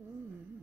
Mm-hmm.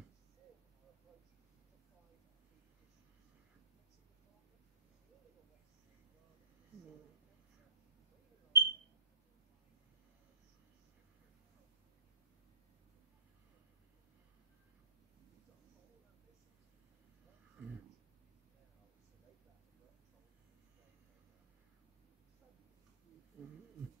Mm-hmm.